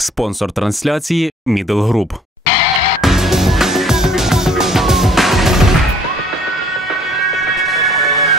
Спонсор трансляції Middle Group.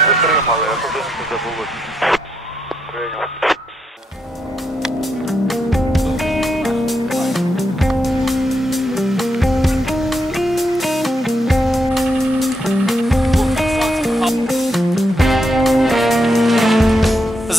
Затримали, а туди не забули.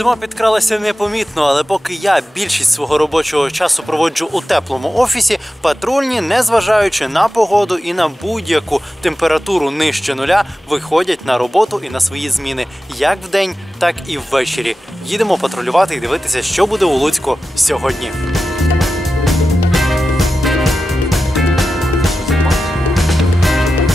Зима підкралася непомітно, але поки я більшість свого робочого часу проводжу у теплому офісі, патрульні, незважаючи на погоду і на будь-яку температуру нижче нуля, виходять на роботу і на свої зміни як вдень, так і ввечері. Їдемо патрулювати і дивитися, що буде у Луцьку сьогодні.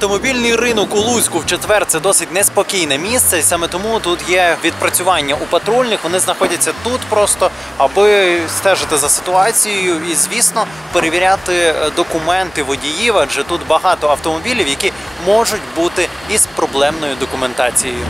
Автомобільний ринок у Луцьку в четвер це досить неспокійне місце, і саме тому тут є відпрацювання у патрульних. Вони знаходяться тут просто, аби стежити за ситуацією і, звісно, перевіряти е, документи водіїв, адже тут багато автомобілів, які можуть бути із проблемною документацією.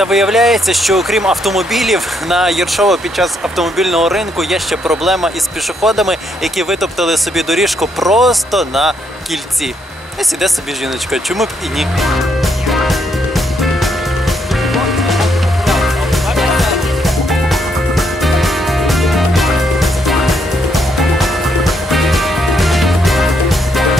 Та виявляється, що окрім автомобілів на Єршово під час автомобільного ринку є ще проблема із пішоходами, які витоптали собі доріжку просто на кільці. Ось іде собі жіночка, чому б і ні.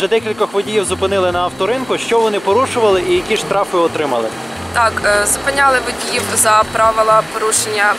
Вже декількох водіїв зупинили на авторинку. Що вони порушували і які штрафи отримали? Так, е, зупиняли водіїв за правила порушення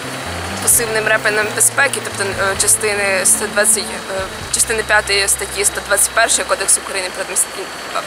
пасивним репеном безпеки, тобто е, частини 120, е, частини 5 статті 121 Кодексу України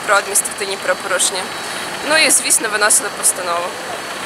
про адміністративні правопорушення. Ну і звісно виносили постанову.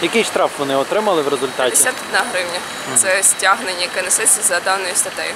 Який штраф вони отримали в результаті? 51 гривня. Це стягнення, яке несеться за даною статтею.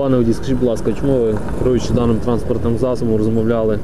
Пане водій, скажіть, будь ласка, чому ви, керуючи даним транспортним засобом, розмовляли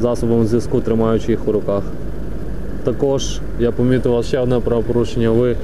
засобом зв'язку, тримаючи їх у руках? Також я помітив у вас ще одне правопорушення. Ви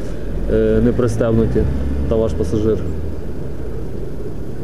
е, не пристебнуті та ваш пасажир.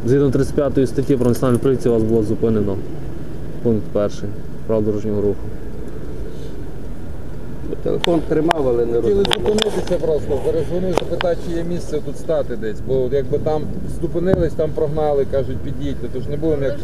Згідно 35 статті про національну поліцію вас було зупинено. Пункт перший. Прав дорожнього руху. Телефон тримав, але не Хотіли розмовляв. зупинитися просто, перезвонив, запитати, чи є місце тут стати десь. Бо якби там зупинились, там прогнали, кажуть, під'їдьте. Тож не будемо як,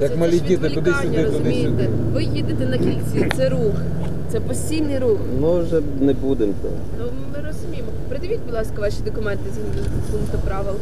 як малі діти, туди-сюди, туди-сюди. Ви їдете на кільці, це рух. Це постійний рух. Ну вже не будемо. то. Ну ми розуміємо. Придивіть, будь ласка, ваші документи згідно пункту правил.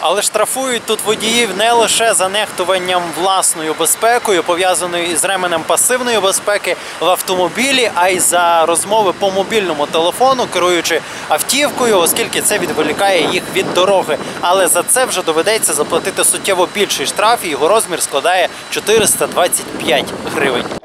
Але штрафують тут водіїв не лише за нехтуванням власною безпекою, пов'язаною із ременем пасивної безпеки в автомобілі, а й за розмови по мобільному телефону, керуючи автівкою, оскільки це відволікає їх від дороги. Але за це вже доведеться заплатити суттєво більший штраф, і його розмір складає 425 гривень.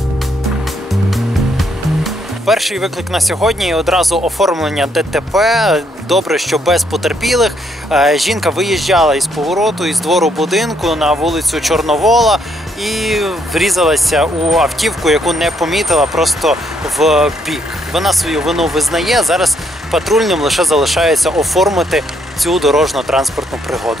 Перший виклик на сьогодні одразу оформлення ДТП. Добре, що без потерпілих. Е, Жінка виїжджала із повороту із двору будинку на вулицю Чорновола і врізалася у автівку, яку не помітила просто в бік. Вона свою вину визнає. Зараз патрульним лише залишається оформити цю дорожньо-транспортну пригоду.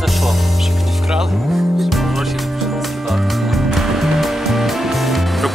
Це що? Вкрали?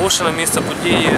Прибувши на місце події,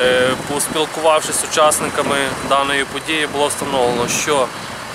е, поспілкувавшись з учасниками даної події, було встановлено, що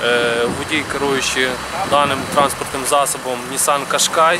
е, водій, керуючи даним транспортним засобом Nissan Qashqai,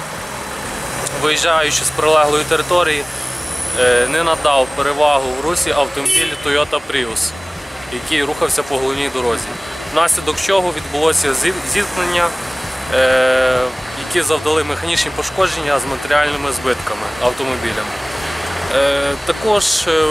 виїжджаючи з прилеглої території, е, не надав перевагу в русі автомобілі Toyota Prius, який рухався по головній дорозі. Внаслідок чого відбулося зіткнення, які завдали механічні пошкодження з матеріальними збитками автомобілями. Е, Також е,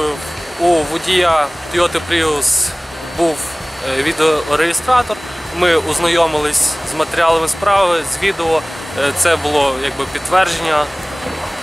у водія Toyota Prius був е, відеореєстратор. Ми ознайомились з матеріалами справи, з відео. Це було якби підтвердження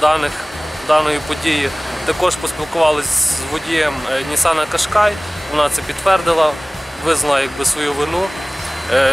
даних даної події. Також поспілкувалися з водієм Nissan Qashqai. Вона це підтвердила, визнала якби свою вину.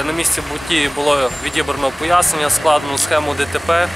На місці події було відібрано пояснення, складено схему ДТП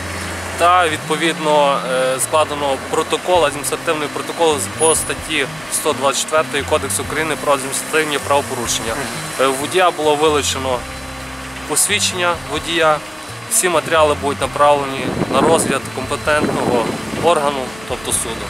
та відповідно е, складено протокол, адміністративний протокол по статті 124 Кодексу України про адміністративні правопорушення. Е, у Водія було вилучено посвідчення водія. Всі матеріали будуть направлені на розгляд компетентного органу, тобто суду.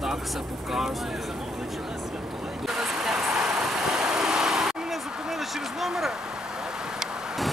Так все показує.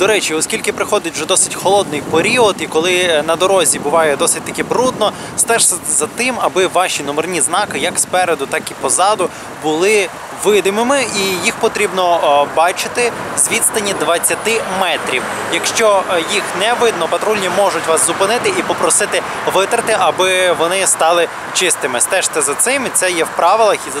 До речі, оскільки приходить вже досить холодний період, і коли е, на дорозі буває досить таки брудно, стежте за тим, аби ваші номерні знаки, як спереду, так і позаду, були видимими, і їх потрібно е, бачити з відстані 20 метрів. Якщо е, їх не видно, патрульні можуть вас зупинити і попросити витерти, аби вони стали чистими. Стежте за цим, і це є в правилах, і за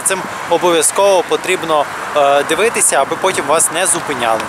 цим обов'язково потрібно дивитися, аби потім вас не зупиняли.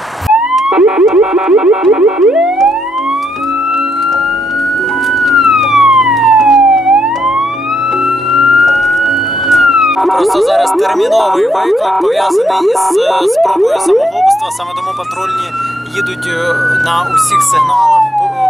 Просто зараз терміновий виклик пов'язаний із е, спробою самогубства. Саме тому патрульні їдуть е, на усіх сигналах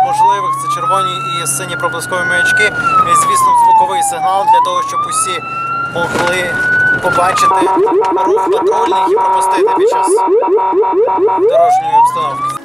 можливих. Це червоні і сині проблискові маячки. І, звісно, звуковий сигнал для того, щоб усі могли побачити рух патрульних і пропустити під час дорожньої обстановки.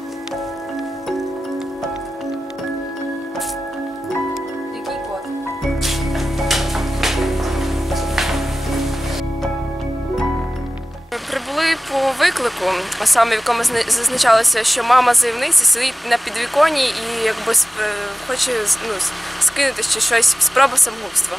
По виклику, а саме в якому зазначалося, що мама заявниці сидить на підвіконі і якби е, хоче ну, скинути ще щось, спроба самогубства.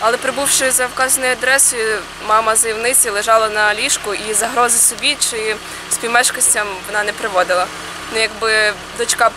Але прибувши за вказаною адресою, мама заявниці лежала на ліжку і загрози собі чи співмешканцям вона не приводила. Ну, якби дочка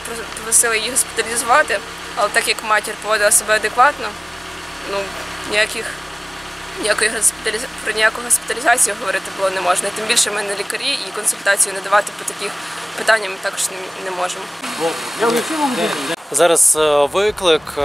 просила її госпіталізувати, але так як матір поводила себе адекватно, ну ніяких ніякої госпіталіза... про ніяку госпіталізацію говорити було не можна. Тим більше ми не лікарі і консультацію надавати по таких питаннях ми також не, не можемо. Зараз е, виклик е,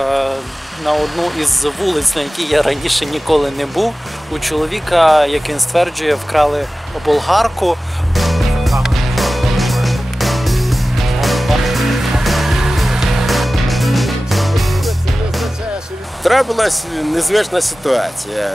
на одну із вулиць, на якій я раніше ніколи не був. У чоловіка, як він стверджує, вкрали болгарку. Трапилась незвична ситуація.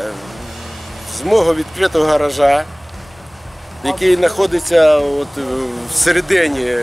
З мого відкритого гаража, який знаходиться от е, всередині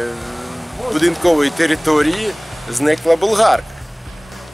будинкової території, зникла болгарка.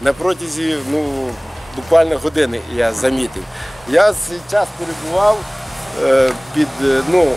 На протязі ну, буквально години я замітив. Я цей час перебував е, під, е, ну,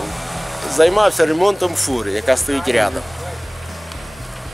займався ремонтом фури, яка стоїть рядом.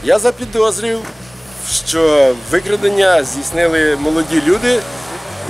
Я запідозрив, що викрадення здійснили молоді люди,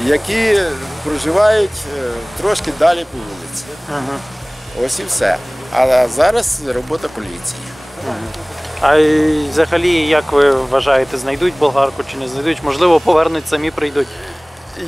які проживають е, трошки далі по вулиці. Ось і все. А зараз робота поліції. А й взагалі, як ви вважаєте, знайдуть болгарку чи не знайдуть? Можливо, повернуть самі прийдуть.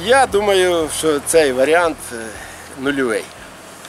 Я думаю, що цей варіант е, нульовий.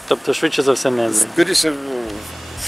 Тобто, швидше за все, не знайдуть. Скоріше,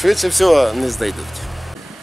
швидше всього не знайдуть.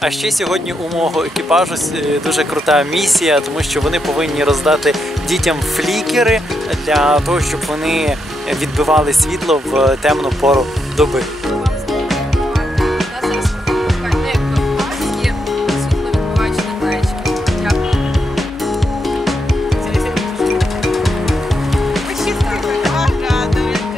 А ще сьогодні у мого екіпажу е, дуже крута місія, тому що вони повинні роздати дітям флікери для того, щоб вони відбивали світло в темну пору доби.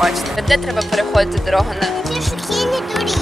Бачити. Де треба переходити дорогу на Пішохідні доріжки.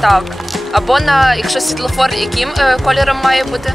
так. Або на якщо світлофор, яким е, кольором має бути?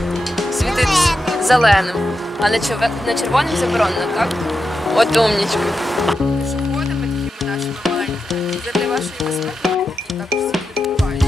Світитися зеленим. А на, черве- на червоним заборонено, так? От умнічка. Пішоходами такими нашими маленькими. Для вашої безпеки також всі відбувають.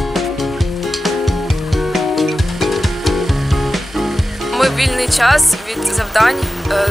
Ми вільний час від завдань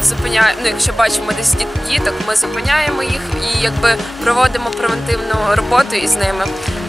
зупиняємо. Ну, якщо бачимо десь діток, ми зупиняємо їх і якби проводимо превентивну роботу із ними.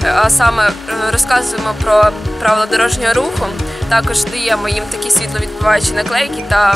Е, А саме е, розказуємо про правила дорожнього руху. Також даємо їм такі світловідбиваючі наклейки та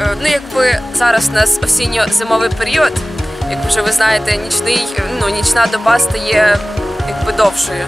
Е, Ну, якби зараз у нас осінньо-зимовий період, як вже ви знаєте, нічний, ну, нічна доба стає якби довшою.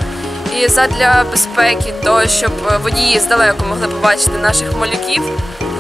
І задля безпеки, то щоб е, водії здалеку могли побачити наших малюків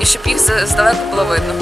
і щоб їх здалеку було видно.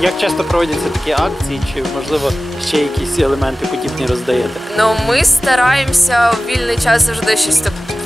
Як часто проводяться такі акції, чи можливо ще якісь елементи подібні роздаєте? Ну, ми стараємося у вільний час завжди щось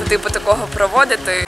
типу такого проводити.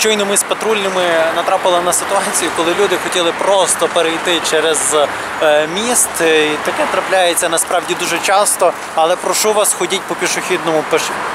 Щойно ми з патрульними натрапили на ситуацію, коли люди хотіли просто перейти через е, міст. І таке трапляється насправді дуже часто. Але прошу вас, ходіть по пішохідному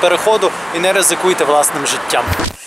переходу і не ризикуйте власним життям.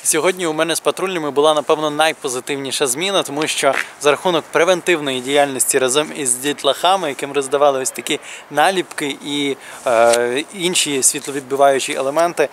Сьогодні у мене з патрульними була напевно найпозитивніша зміна, тому що за рахунок превентивної діяльності разом із дітлахами, яким роздавали ось такі наліпки і е, інші світловідбиваючі елементи,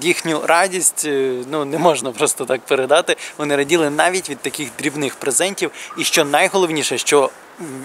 їхню радість е, ну не можна просто так передати. Вони раділи навіть від таких дрібних презентів. І що найголовніше, що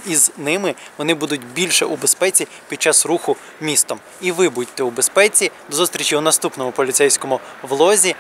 із ними вони будуть більше у безпеці під час руху містом. І ви будьте у безпеці. До зустрічі у наступному поліцейському влозі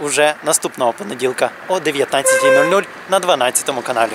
уже наступного понеділка о 19.00 на 12 каналі.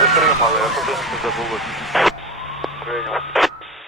Затримали.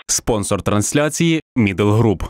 Спонсор трансляції Middle Group.